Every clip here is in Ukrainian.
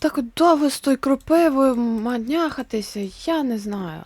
так довго з тою кропивою маняхатися, я не знаю.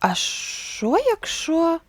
А що якщо.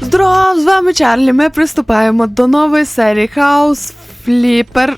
Здоров, з вами Чарлі. Ми приступаємо до нової серії House Flipper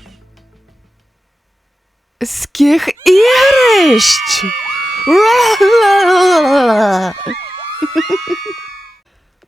Ских ігрищ.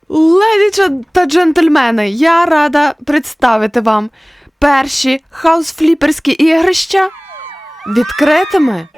Леді та джентльмени, я рада представити вам перші хаусфліперські ігрища відкритими.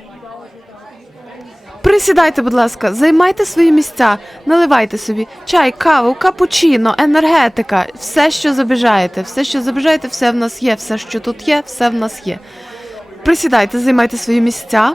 Присідайте, будь ласка, займайте свої місця, наливайте собі чай, каву, капучино, енергетика, все, що забажаєте, все, що забажаєте, все в нас є, все, що тут є, все в нас є. Присідайте, займайте свої місця.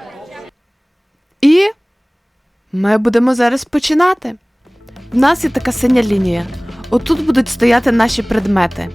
І ми будемо зараз починати. В нас є така синя лінія. Отут будуть стояти наші предмети.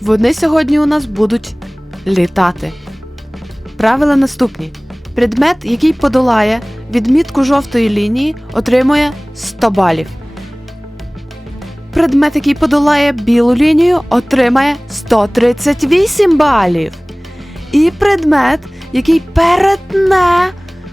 Вони сьогодні у нас будуть літати. Правила наступні: предмет, який подолає відмітку жовтої лінії, отримує 100 балів. Предмет, який подолає білу лінію, отримає 138 балів. І предмет, який перетне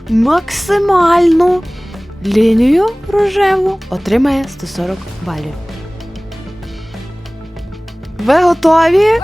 максимальну лінію рожеву, отримає 140 балів. Ви готові?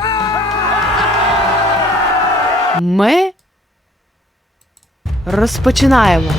Ми розпочинаємо.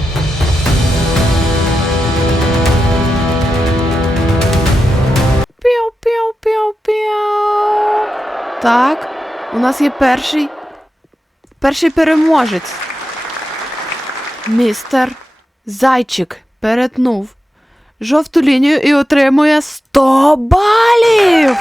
Піу-піу-піу-піу. Так, у нас є перший. Перший переможець. Містер Зайчик перетнув жовту лінію і отримує 100 балів.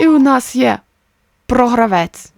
І у нас є програвець.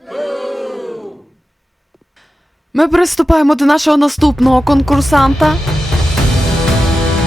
Ми приступаємо до нашого наступного конкурсанта.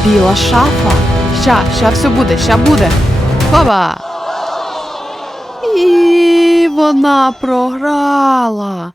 Біла шафа. Ща, ща все буде, ща буде. Хоба! Вона програла.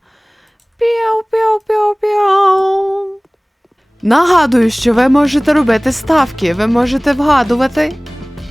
Піу-піу-піу-піу. Нагадую, що ви можете робити ставки, ви можете вгадувати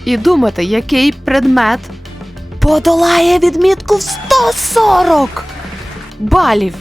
і думати, який предмет подолає відмітку в 140 балів.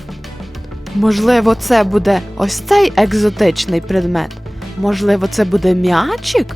Можливо, це буде ось цей екзотичний предмет. Можливо, це буде м'ячик?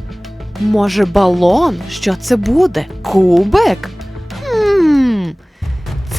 Може, балон? Що це буде? Кубик?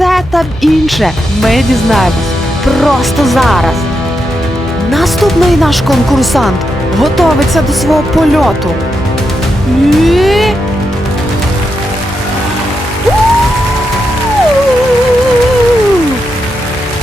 Це та інше. Ми дізнаємось просто зараз. Наступний наш конкурсант готовиться до свого польоту. І...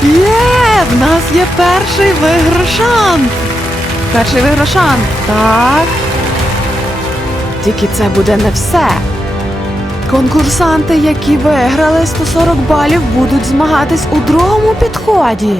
Є! В нас є перший виграшант! Перший виграшант. Так. Тільки це буде не все. Конкурсанти, які виграли 140 балів, будуть змагатись у другому підході.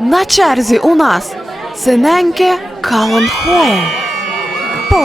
На черзі у нас синеньке Каланхоє. По.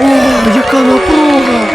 О, яка напруга!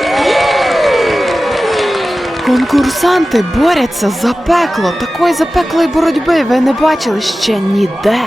Конкурсанти борються за пекло. Такої запеклої боротьби ви не бачили ще ніде.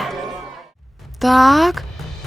Так,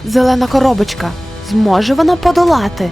зелена коробочка. Зможе вона подолати?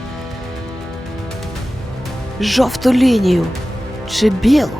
Жовту лінію чи білу?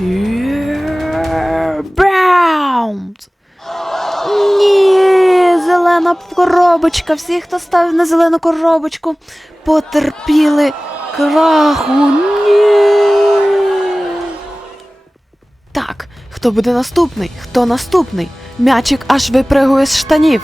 Є, Ні, зелена коробочка. Всі, хто ставив на зелену коробочку, потерпіли краху. Ні. Так, хто буде наступний? Хто наступний? М'ячик аж випригує з штанів.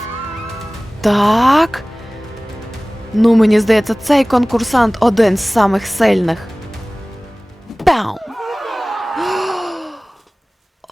Так. Ну, мені здається, цей конкурсант один з самих сильних. Бам!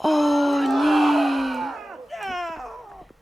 О, ні.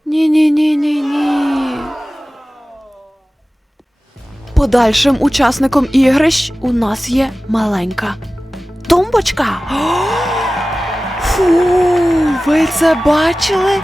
Ні, ні, ні, ні, ні. Подальшим учасником ігрищ у нас є маленька тумбочка. Фу, ви це бачили?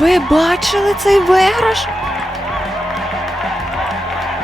Ви бачили цей виграш?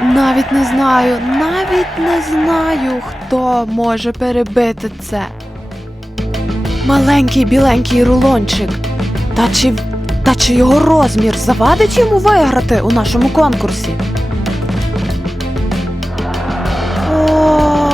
Навіть не знаю, навіть не знаю, хто може перебити це. Маленький біленький рулончик. Та чи, та чи його розмір завадить йому виграти у нашому конкурсі? О,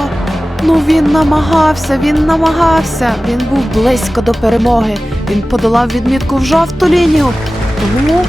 ну він намагався, він намагався. Він був близько до перемоги. Він подолав відмітку в жовту лінію. Тому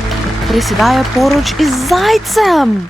присідає поруч із зайцем.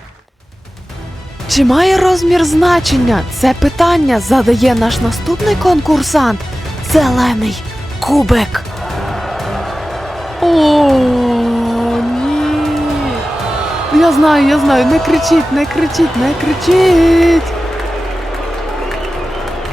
Чи має розмір значення? Це питання задає наш наступний конкурсант. Зелений кубик. О, ні. Я знаю, я знаю, не кричіть, не кричіть, не кричіть.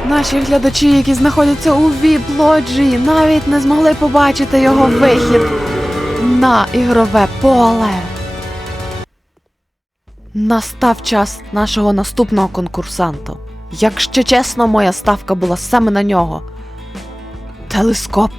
Наші глядачі, які знаходяться у віп-лоджії, навіть не змогли побачити його вихід на ігрове поле. Настав час нашого наступного конкурсанта. Якщо чесно, моя ставка була саме на нього. Телескоп.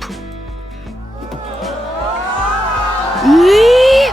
І...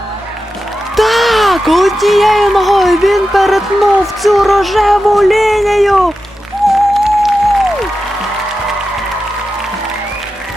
Так, однією ногою він перетнув цю рожеву лінію.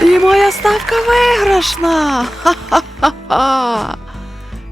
І моя ставка виграшна. Ха-ха-ха.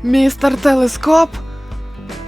Містер Телескоп.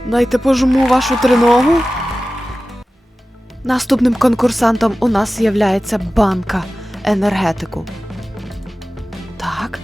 Дайте пожму вашу триногу. Наступним конкурсантом у нас з'являється банка енергетику. Так.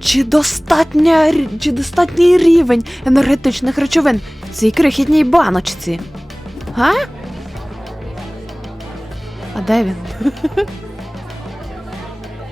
Чи, достатня, чи достатній рівень енергетичних речовин в цій крихітній баночці? Га? А де він?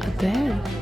А де він?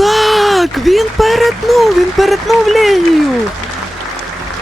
Так, він перетнув, він перетнув лінію.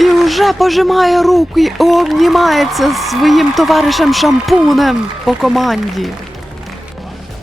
І вже пожимає руку і обнімається з своїм товаришем шампунем по команді.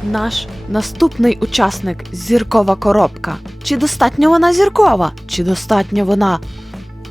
Наш наступний учасник зіркова коробка. Чи достатньо вона зіркова? Чи достатньо вона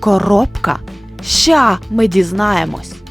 коробка? Ща ми дізнаємось.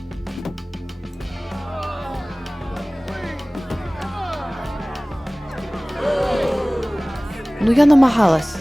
Ну я намагалась.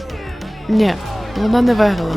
Ні, вона не виграла.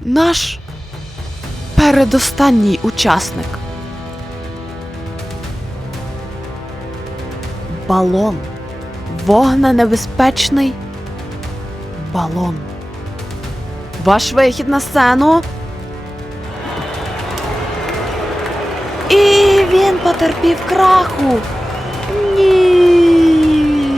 Наш передостанній учасник. Балон. Вогненебезпечний балон. Ваш вихід на сцену. І він потерпів краху. Ні.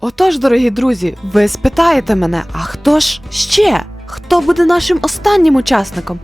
Отож, дорогі друзі, ви спитаєте мене, а хто ж ще? Хто буде нашим останнім учасником?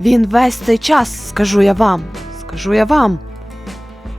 Він весь цей час, скажу я вам, скажу я вам,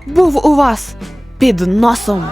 був у вас під носом.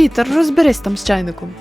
Пітер, розберись там з чайником.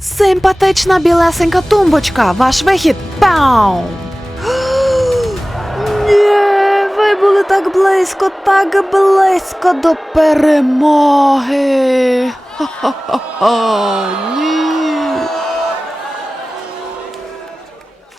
Симпатична білесенька тумбочка. Ваш вихід. Пау! Ні, ви були так близько, так близько до перемоги. Ха-ха-ха, ні.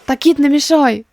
Та кіт, не мішай.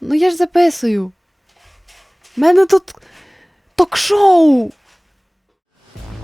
Ну я ж записую. Мене тут ток-шоу.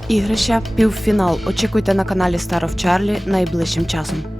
Ігрища півфінал. Очікуйте на каналі Star of Charlie найближчим часом.